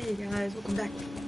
Hey guys, welcome back. Bird.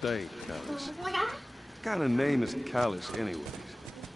Stay, Callus. What kind of name is Callus, anyways?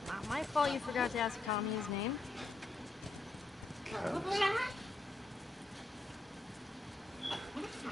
Not my fault you forgot to ask Tommy his name. Callus.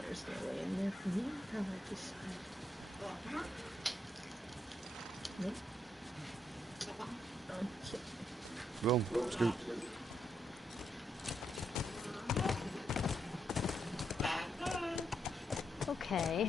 There's no way in there for me. How about this side? Nope. Okay. Go, scoot. Okay.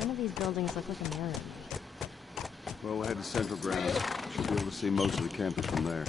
None of these buildings look like a mirror. Well, we'll head to Central Grounds. Should be able to see most of the campus from there.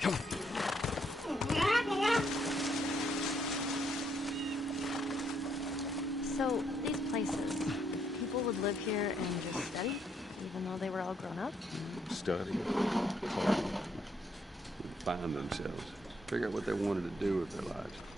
Come. So, these places, people would live here and just study, even though they were all grown up? Study. Talk. Find themselves. Figure out what they wanted to do with their lives. What they wanted to do.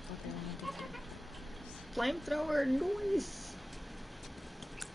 Flamethrower noise.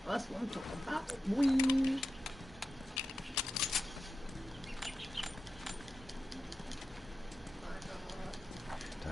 That's what I'm talking about. Wee.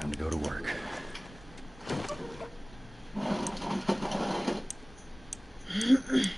Time to go to work.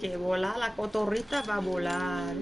que volar la cotorrita va a volar.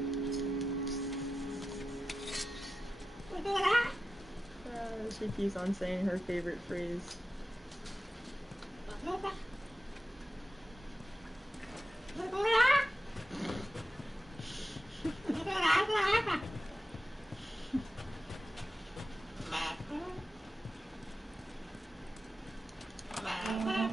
Uh, she keeps on saying her favorite phrase.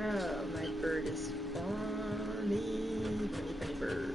Oh, my bird is funny. Funny, funny bird.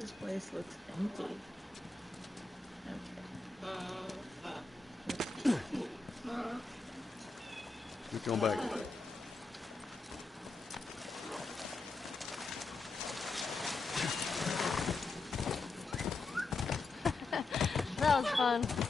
This place looks empty. Okay. On back. That.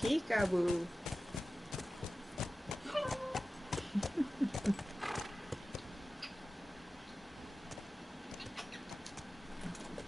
Peekaboo.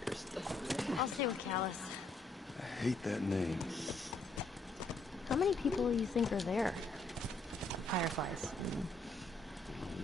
There's stuff in there. I'll stay with Callus. I hate that name. How many people do you think are there? Fireflies.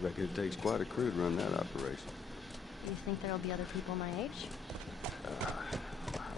I reckon it takes quite a crew to run that operation. Do you think there'll be other people my age?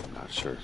I'm not sure.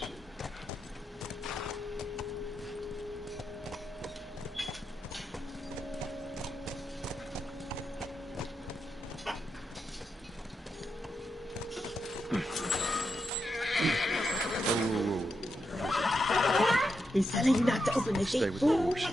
He's telling you not to open the stay gate, with the horse.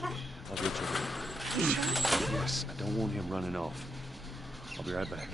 I'll get you. Yes, I don't want him running off. I'll be right back.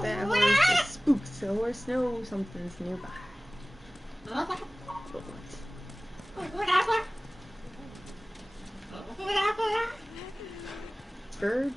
That horse is spooked. The horse knows something's nearby. But what? Bird?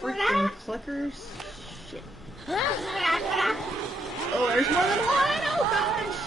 Freaking clickers. Shit. Oh, there's more than one. Oh gosh.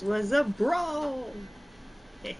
It was a brawl. Make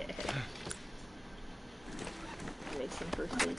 some first aid.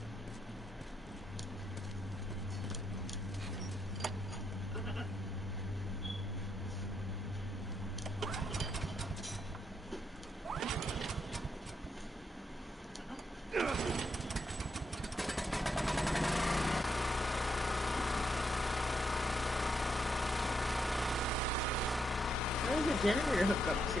Where's the generator hook up to?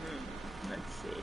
Hmm, let's see.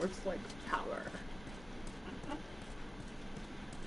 Looks like power.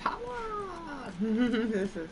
Power! this is.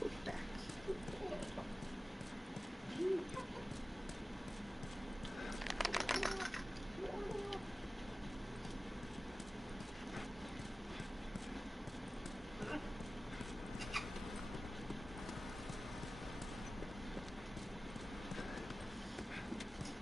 Go back.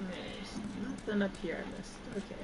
There's nothing up here I missed. Okay.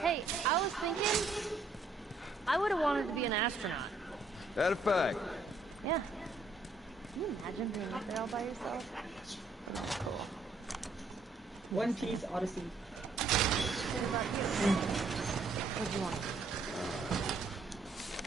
Hey, I was thinking I would have wanted to be an astronaut. That a fact. Yeah. Can you imagine being up there all by yourself? One Piece Odyssey. What about you? What'd you want?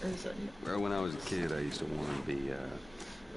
There's Well, when I was a kid, I used to want to be uh,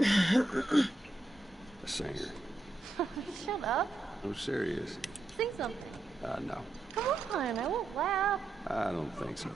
A singer. Shut up. I'm serious. Sing something. Uh, no, Come on, I won't laugh. I don't think so.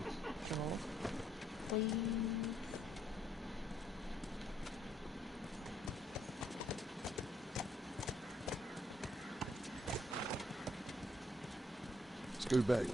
Joel, please. Scoot back.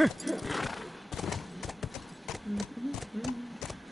Oh,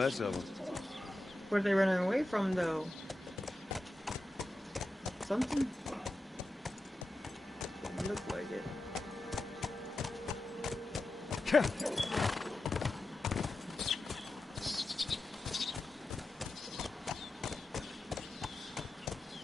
mess of them. What are they running away from, though? Something? Doesn't look like it.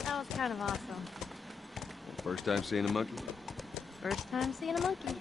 That was kind of awesome. First time seeing a monkey? First time seeing a monkey.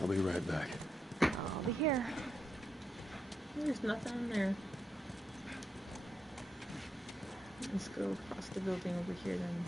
I'll be right back. I'll be here. There's nothing in there. Let's go across the building over here then.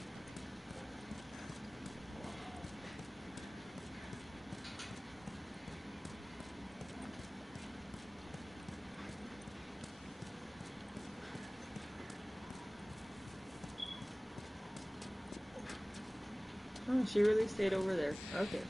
Oh, she really stayed over there. Okay.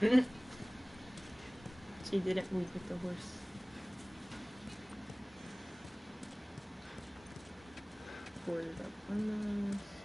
she didn't move with the horse. Boarded up windows. Uh-huh.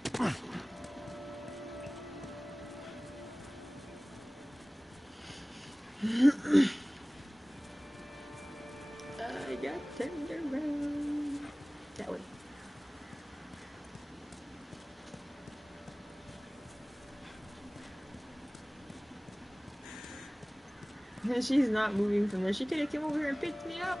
And she's not moving from there. She could have come over here and picked me up.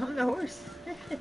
On the horse. Should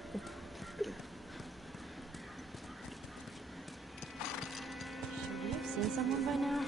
we have seen someone by now?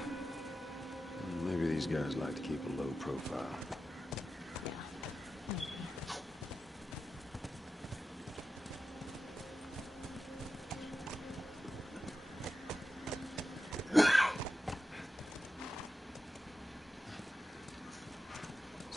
Maybe these guys like to keep a low profile.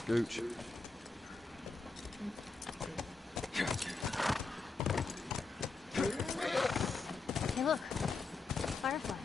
Scooch. Hey, look. Fireflies.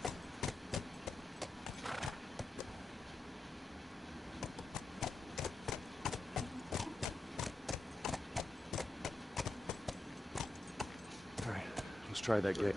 All right, let's try that gate.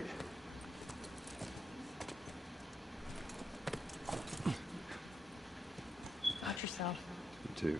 Watch yourself. You too.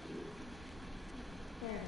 There it is.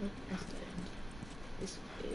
Nope, that's the end. This way.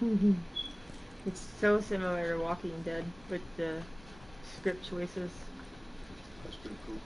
it's so similar to Walking Dead with the script choices, That's pretty cool.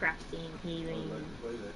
crafting, healing. like to play that.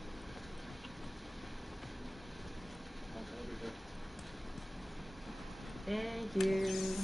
Thank you.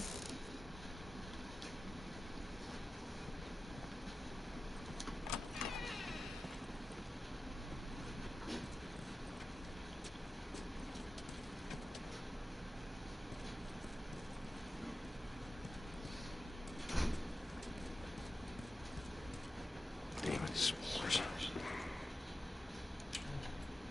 Damn it, s'mores.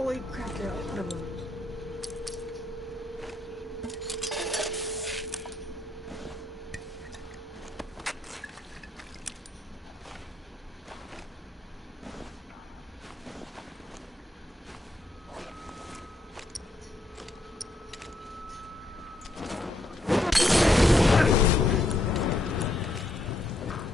Holy crap, they're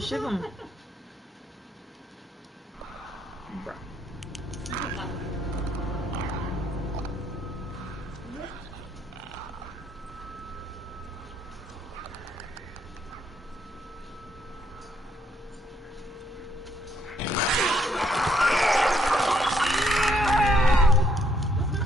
to ship him?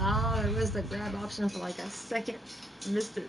Oh, there was the grab option for like a second. Missed it.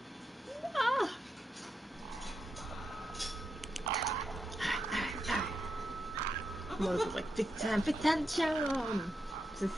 Time potential. Alright,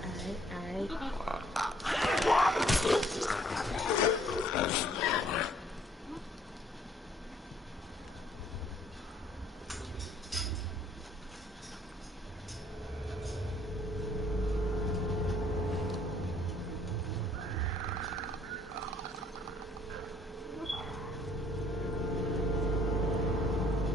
alright, alright, alright.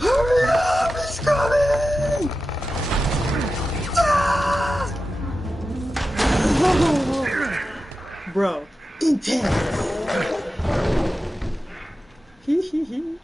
Hurry up! It's coming! Ah! Bro, intense. Hee hee hee.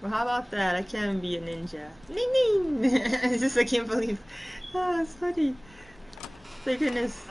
Well, how about that? I can't be a ninja. Ning ning! it's just I can't believe. Oh, it's funny. Thank goodness.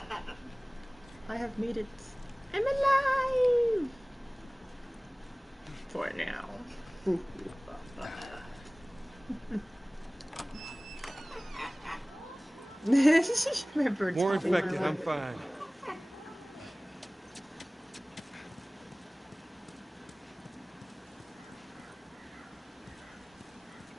I have made it. I'm alive! For now. My bird's More infected. I'm fine.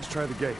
Let's try the gate.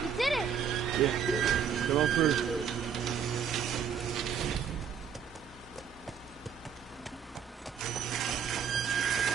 You did it! Yeah. Come on through.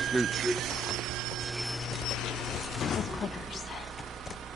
Scoot. Those clickers.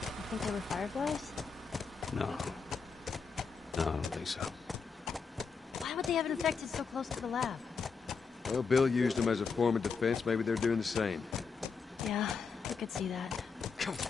I think they were fireflies? No. No, I don't think so. Why would they have infected so close to the lab? Well, Bill used them as a form of defense. Maybe they're doing the same. Yeah, I could see that. Come Let's.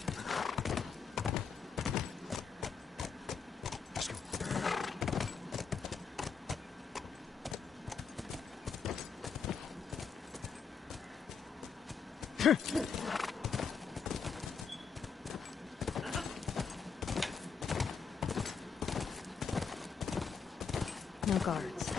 No guards.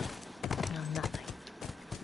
No nothing.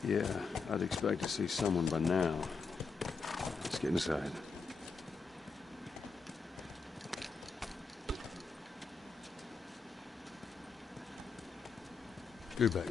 Yeah, I'd expect to see someone by now. Let's inside. Scoot back.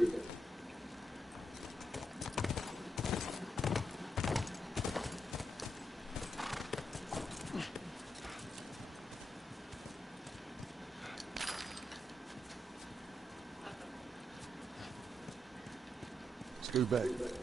Scoot back.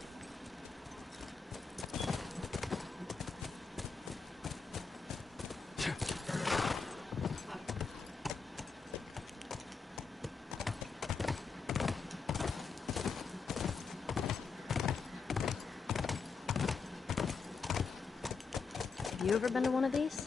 You ever been to one of these?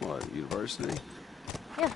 What, university? Yeah.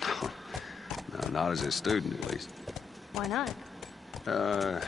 No, not as a student, at least. Why not? Uh,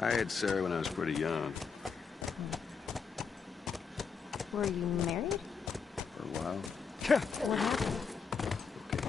I had Sarah when I was pretty young. Were you married? For a while. What happened? Okay,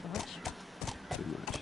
Too much? too much.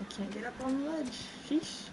I can't get up on the ledge. Sheesh.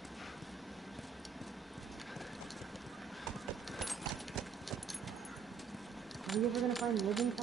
Are you ever gonna find living fireflies?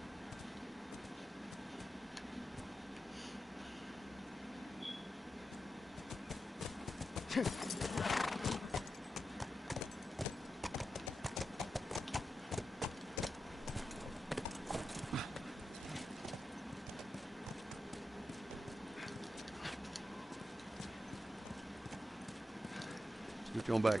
Scoot you on back.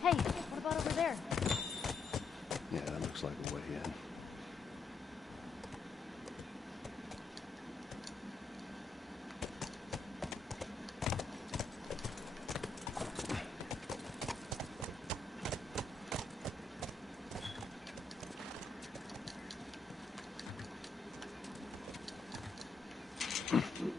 Hey, what about over there? Yeah, that looks like a way in.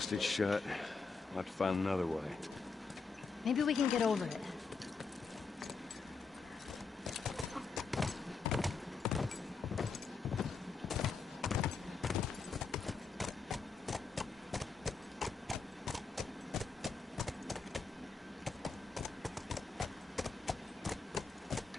It's shut. I'll have to find another way. Maybe we can get over it.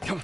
Come on.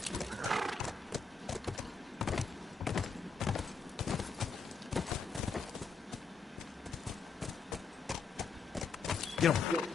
Get on. Come on.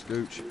Scooch.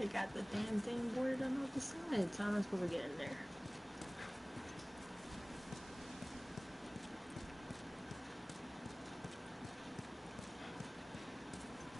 They got the damn thing boarded on both the sides. How am I supposed to get in there?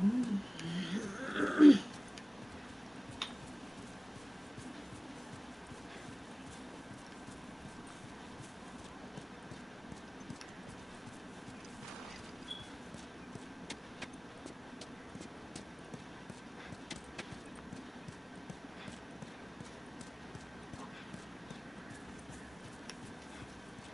Hmm.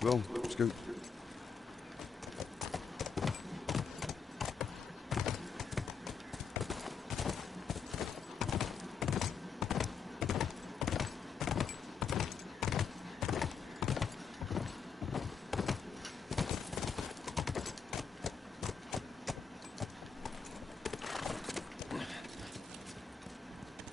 Go, scoot.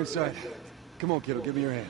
We're inside. Come on, kiddo, give me your hand.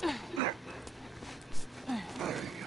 There you go.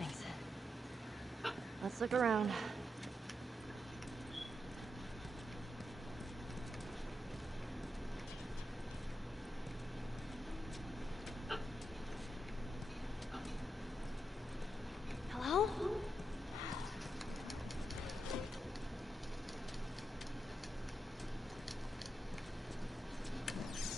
Thanks. Let's look around.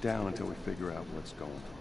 Down until we figure out what's going on.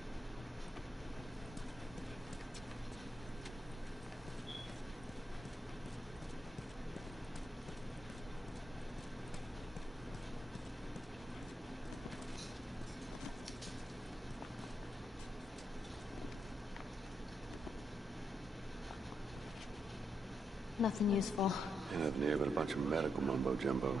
Nothing useful. Ain't nothing here but a bunch of medical mumbo jumbo.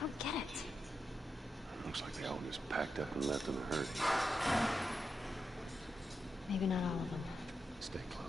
Don't get it. Looks like they all just packed up and left in a hurry. Maybe not all of them. Stay close.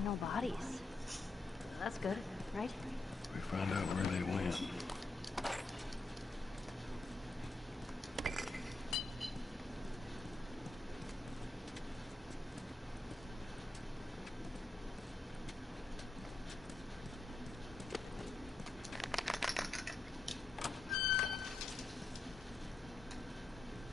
Are no bodies. That's good, right? We find out where they went.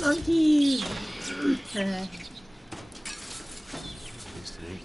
Monkeys.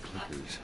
Clickers.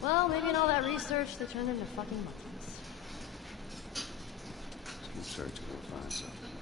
Well, maybe in all that research, they turned into fucking monkeys. Let's find something.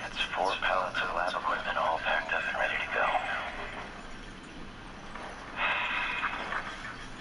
That's four pallets of lab equipment all packed up and ready to go.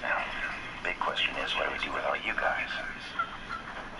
Now, big question is what do we do with all you guys?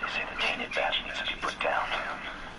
They say the tainted batch needs to be put down.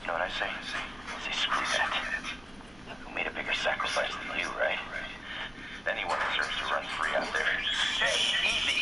You know what I say? I say screw that. Who made a bigger sacrifice than you, right? Anyone deserves to run free out there. Hey, easy!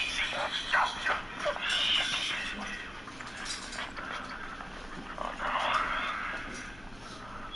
Oh no.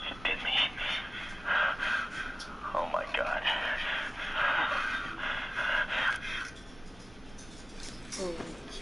It bit me. Oh my god.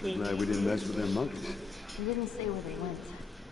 Okay. Glad we didn't mess with them monkeys. They didn't say where they went.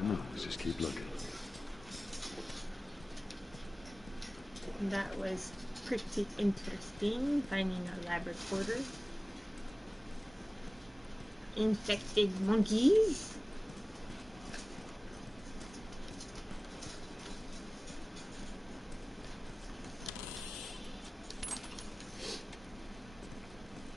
I know. Let's just keep looking. That was pretty interesting, finding a lab recorder. Infected monkeys.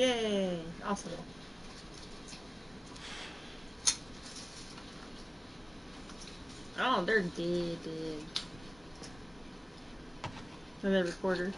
Yay! Awesome. Oh, they're dead, dead. Another recorder.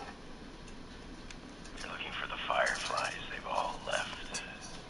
You're looking for the fireflies. They've all left.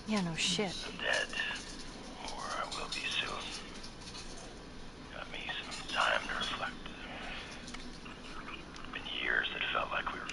Yeah, no shit. I'm dead. Or I will be soon. Got me some time to reflect. Been years that felt like we were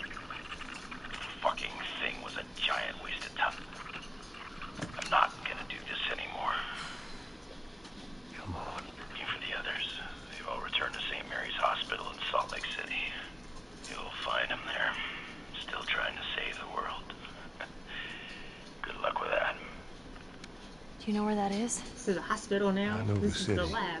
you know where that is? This is a hospital now. I know the this is the lab.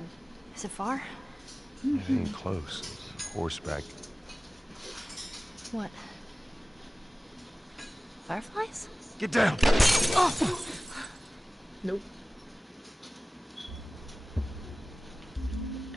Is it far? It ain't close. Horseback. What? Fireflies? Get down! Oh. Nope.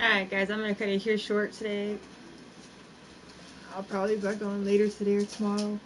Alright, guys, I'm gonna cut it here short today. I'll probably be back on later today or tomorrow.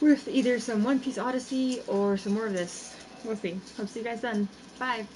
With either some One Piece Odyssey or some more of this. We'll see. Hope to see you guys then. Bye.